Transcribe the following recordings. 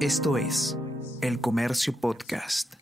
Esto es El Comercio Podcast.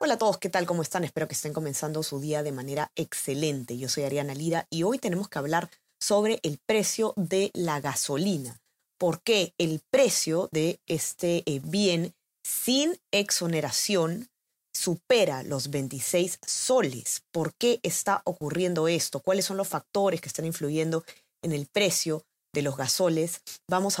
Hola a todos, ¿qué tal? ¿Cómo están? Espero que estén comenzando su día de manera excelente. Yo soy Ariana Lira y hoy tenemos que hablar sobre el precio de la gasolina. ¿Por qué el precio de este eh, bien sin exoneración supera los 26 soles? ¿Por qué está ocurriendo esto? ¿Cuáles son los factores que están influyendo en el precio de los gasoles. Vamos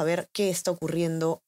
a ver qué está ocurriendo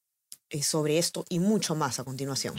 eh, sobre esto y mucho más a continuación.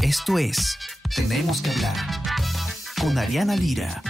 Esto es Tenemos que hablar con Ariana Lira.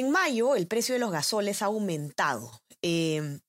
En mayo el precio de los gasoles ha aumentado. Em,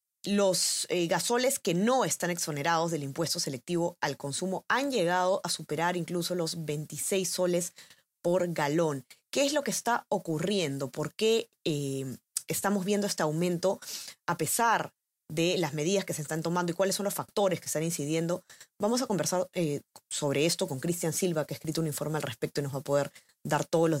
los eh, gasoles que no están exonerados del impuesto selectivo al consumo han llegado a superar incluso los 26 soles por galón. ¿Qué es lo que está ocurriendo? ¿Por qué em, estamos viendo este aumento a pesar de las medidas que se están tomando y cuáles son los factores que están incidiendo? Vamos a conversar eh, sobre esto con Cristian Silva, que ha escrito un informe al respecto y nos va a poder dar todos los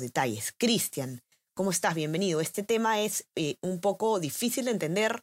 detalles. Cristian, ¿Cómo estás? Bienvenido. Este tema es eh, un poco difícil de entender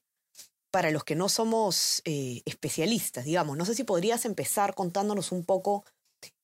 para los que no somos eh, especialistas, digamos. No sé si podrías empezar contándonos un poco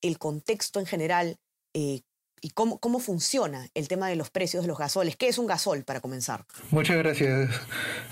el contexto en general, eh, y cómo, cómo funciona el tema de los precios de los gasoles. ¿Qué es un gasol para comenzar? Muchas gracias,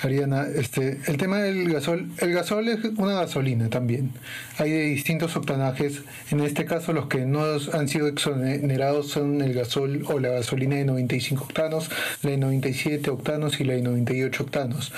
Ariana. Este, el tema del gasol, el gasol es una gasolina también. Hay de distintos octanajes. En este caso, los que no han sido exonerados son el gasol o la gasolina de 95 octanos, la de 97 octanos y la de 98 octanos.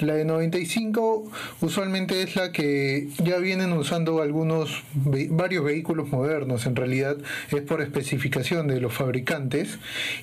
La de 95 usualmente es la que ya vienen usando algunos varios vehículos modernos. En realidad es por especificación de los fabricantes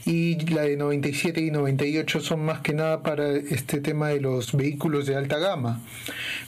y la de 97 y 98 son más que nada para este tema de los vehículos de alta gama.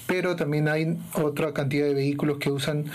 Pero también hay otra cantidad de vehículos que usan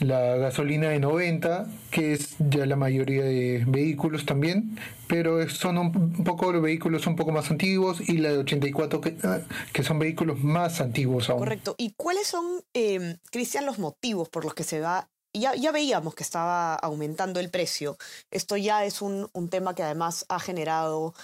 la gasolina de 90, que es ya la mayoría de vehículos también, pero son un poco los vehículos un poco más antiguos y la de 84 que, ah, que son vehículos más antiguos aún. Correcto. ¿Y cuáles son, eh, Cristian, los motivos por los que se va ya, ya veíamos que estaba aumentando el precio. Esto ya es un, tema que además ha generado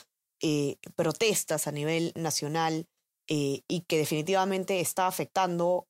eh, protestas a nivel nacional eh, y que definitivamente está afectando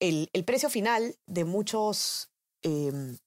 el, precio final de muchos, em,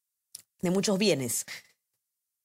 de muchos bienes.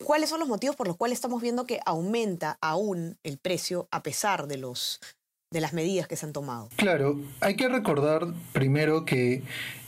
¿Cuáles son los motivos por los cuales estamos viendo que aumenta aún el precio a pesar de los de las medidas que se han tomado? Claro, hay que recordar primero que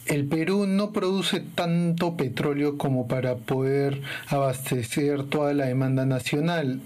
el Perú no produce tanto petróleo como para poder abastecer toda la demanda nacional.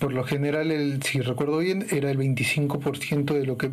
Por lo general, el, si recuerdo bien, era el 25% de lo que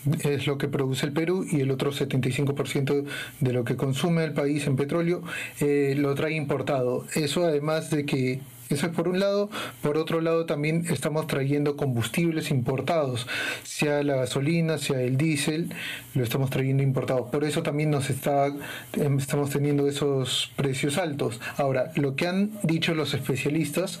es lo que produce el Perú y el otro 75% de lo que consume el país en petróleo eh, lo trae importado. Eso además de que eso es por un lado. Por otro lado, también estamos trayendo combustibles importados, sea la gasolina, sea el diésel, lo estamos trayendo importado. Por eso también nos está, em, estamos teniendo esos precios altos. Ahora, lo que han dicho los especialistas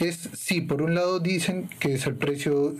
es, sí, por un lado dicen que es el precio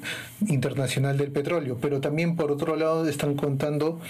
internacional del petróleo, pero también por otro lado están contando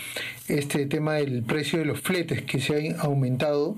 este tema del precio de los fletes que se han aumentado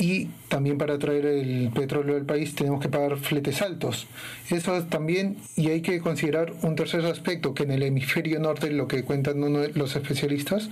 y también para traer el petróleo del país tenemos que pagar fletes altos. Eso también, y hay que considerar un tercer aspecto, que en el hemisferio norte lo que cuentan los especialistas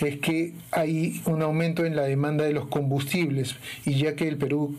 es que hay un aumento en la demanda de los combustibles, y ya que el Perú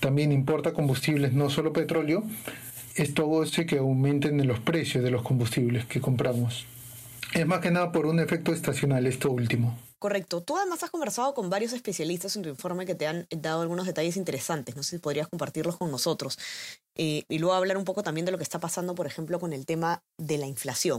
también importa combustibles, no solo petróleo, esto hace que aumenten los precios de los combustibles que compramos. Es más que nada por un efecto estacional, esto último. Correcto. Tú además has conversado con varios especialistas en tu informe que te han dado algunos detalles interesantes. No sé si podrías compartirlos con nosotros. Eh, y luego hablar un poco también de lo que está pasando, por ejemplo, con el tema de la inflación.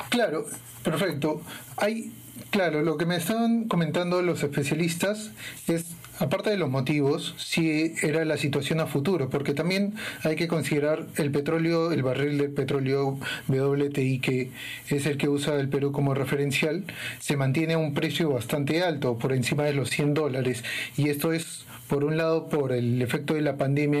Claro, perfecto. Hay, claro, lo que me estaban comentando los especialistas es aparte de los motivos, si era la situación a futuro, porque también hay que considerar el petróleo, el barril de petróleo WTI, que es el que usa el Perú como referencial, se mantiene a un precio bastante alto, por encima de los 100 dólares, y esto es por un lado por el efecto de la pandemia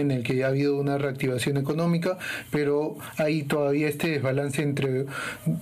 en el que ha habido una reactivación económica, pero hay todavía este desbalance entre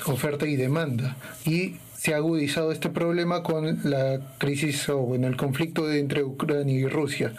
oferta y demanda. Y se ha agudizado este problema con la crisis o bueno, el conflicto entre Ucrania y Rusia.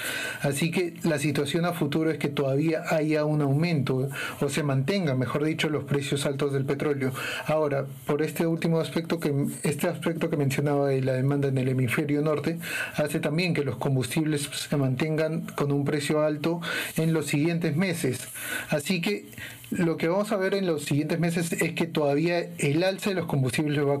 Así que la situación a futuro es que todavía haya un aumento o se mantenga, mejor dicho, los precios altos del petróleo. Ahora, por este último aspecto que este aspecto que mencionaba de la demanda en el hemisferio norte, hace también que los combustibles se mantengan con un precio alto en los siguientes meses. Así que lo que vamos a ver en los siguientes meses es que todavía el alza de los combustibles va a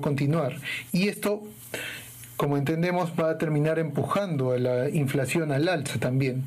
continuar. Y esto, como entendemos, va a terminar empujando a la inflación al alza también.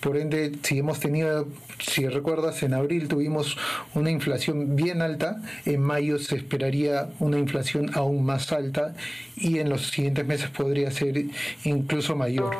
Por ende, si hemos tenido, si recuerdas, en abril tuvimos una inflación bien alta, en mayo se esperaría una inflación aún más alta y en los siguientes meses podría ser incluso mayor.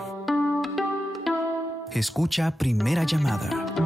Escucha Primera Llamada.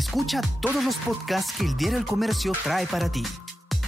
Escucha todos los podcasts que el Diario El Comercio trae para ti.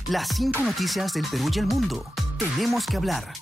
Las cinco noticias del Perú y el mundo. Tenemos que hablar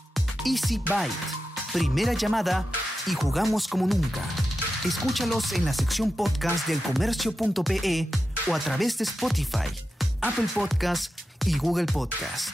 Easy Byte, primera llamada y jugamos como nunca. Escúchalos en la sección podcast del comercio.pe o a través de Spotify, Apple Podcast y Google Podcast.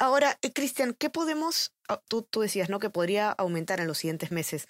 Ahora, eh, Cristian, ¿qué podemos, tú, tú, decías, ¿no? Que podría aumentar en los siguientes meses.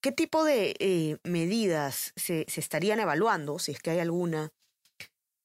¿Qué tipo de eh, medidas se, se, estarían evaluando, si es que hay alguna,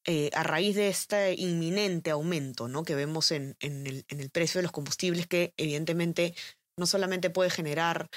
eh, a raíz de este inminente aumento ¿no? que vemos en, en, el, precio de los combustibles, que evidentemente no solamente puede generar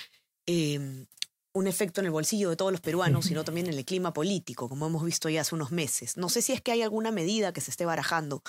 eh, un efecto en el bolsillo de todos los peruanos, sino también en el clima político, como hemos visto ya hace unos meses. No sé si es que hay alguna medida que se esté barajando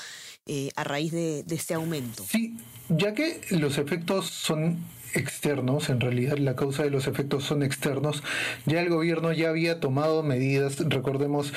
eh, a raíz de, de este aumento. Sí, ya que los efectos son externos, en realidad la causa de los efectos son externos, ya el gobierno ya había tomado medidas, recordemos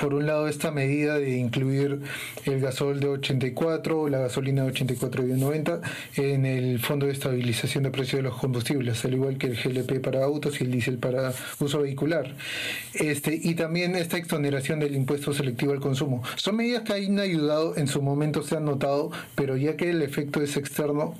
por un lado esta medida de incluir el gasol de 84 o la gasolina de 84 y 90 en el Fondo de Estabilización de Precios de los Combustibles, al igual que el GLP para autos y el diésel para uso vehicular. Este, y también esta exoneración del impuesto selectivo al consumo. Son medidas que han ayudado, en su momento se han notado, pero ya que el efecto es externo,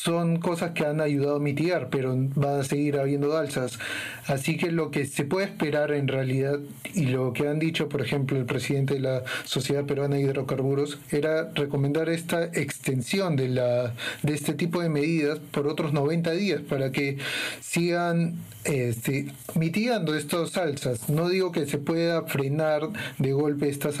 son cosas que han ayudado a mitigar, pero van a seguir habiendo alzas. Así que lo que se puede esperar en realidad, y lo que han dicho, por ejemplo, el presidente de la Sociedad Peruana de Hidrocarburos, era recomendar esta extensión de, la, de este tipo de medidas por otros 90 días para que sigan este, mitigando estas alzas. No digo que se pueda frenar de golpe estas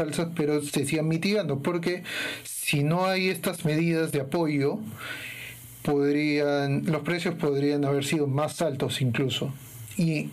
alzas, pero se sigan mitigando, porque si no hay estas medidas de apoyo, podrían, los precios podrían haber sido más altos incluso. Y,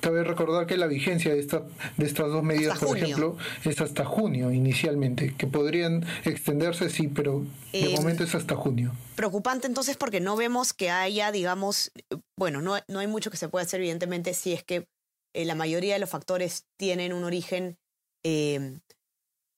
cabe recordar que la vigencia de, esta, de estas dos medidas, por ejemplo, es hasta junio inicialmente, que podrían extenderse, sí, pero de eh, momento es hasta junio. Preocupante entonces porque no vemos que haya, digamos, bueno, no, no hay mucho que se pueda hacer evidentemente si es que eh, la mayoría de los factores tienen un origen eh,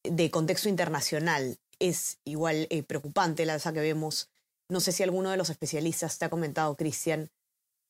de contexto internacional. Es igual preocupante la alza que vemos no sé si alguno de los especialistas te ha comentado, Cristian,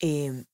eh,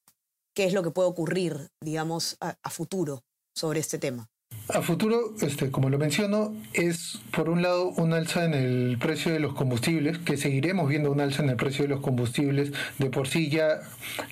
qué es lo que puede ocurrir, digamos, a, futuro sobre este tema. A futuro, este, como lo menciono, es por un lado un alza en el precio de los combustibles, que seguiremos viendo un alza en el precio de los combustibles. De por sí ya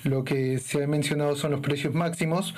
lo que se ha mencionado son los precios máximos,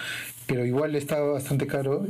pero igual está bastante caro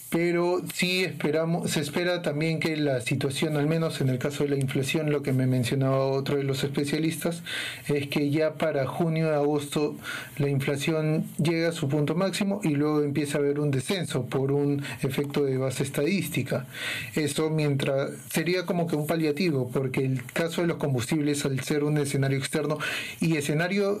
pero sí esperamos, se espera también que la situación, al menos en el caso de la inflación, lo que me mencionaba otro de los especialistas, es que ya para junio, agosto, la inflación llega a su punto máximo y luego empieza a haber un descenso por un efecto de base estadística. Eso mientras sería como que un paliativo, porque el caso de los combustibles, al ser un escenario externo y escenario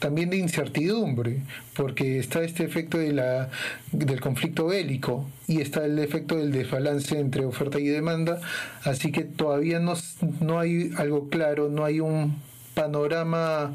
también de incertidumbre, porque está este efecto de la, del conflicto bélico y está el efecto del desbalance entre oferta y demanda, así que todavía no, no hay algo claro, no hay un panorama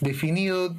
definido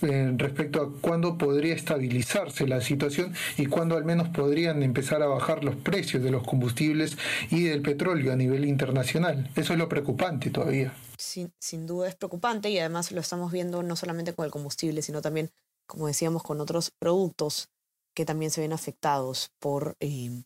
respecto a cuándo podría estabilizarse la situación y cuándo al menos podrían empezar a bajar los precios de los combustibles y del petróleo a nivel internacional. Eso es lo preocupante todavía. Sin, sin duda es preocupante y además lo estamos viendo no solamente con el combustible, sino también, como decíamos, con otros productos que también se ven afectados por, eh,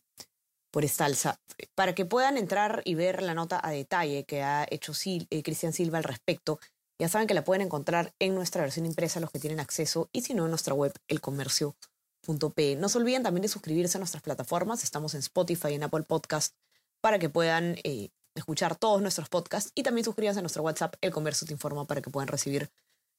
por esta alza. Para que puedan entrar y ver la nota a detalle que ha hecho eh, Cristian Silva al respecto, ya saben que la pueden encontrar en nuestra versión impresa los que tienen acceso y si no en nuestra web elcomercio.p. No se olviden también de suscribirse a nuestras plataformas. Estamos en Spotify y en Apple Podcast para que puedan eh, escuchar todos nuestros podcasts y también suscríbanse a nuestro WhatsApp El Comercio Te Informa para que puedan recibir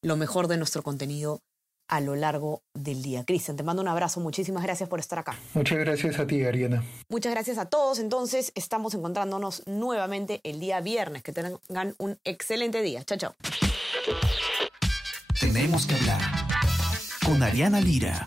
lo mejor de nuestro contenido a lo largo del día. Cristian, te mando un abrazo. Muchísimas gracias por estar acá. Muchas gracias a ti, Ariana. Muchas gracias a todos. Entonces, estamos encontrándonos nuevamente el día viernes. Que tengan un excelente día. Chao, chao. Tenemos que hablar con Ariana Lira.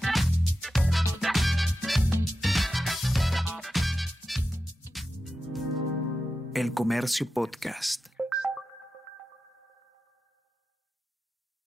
El Comercio Podcast.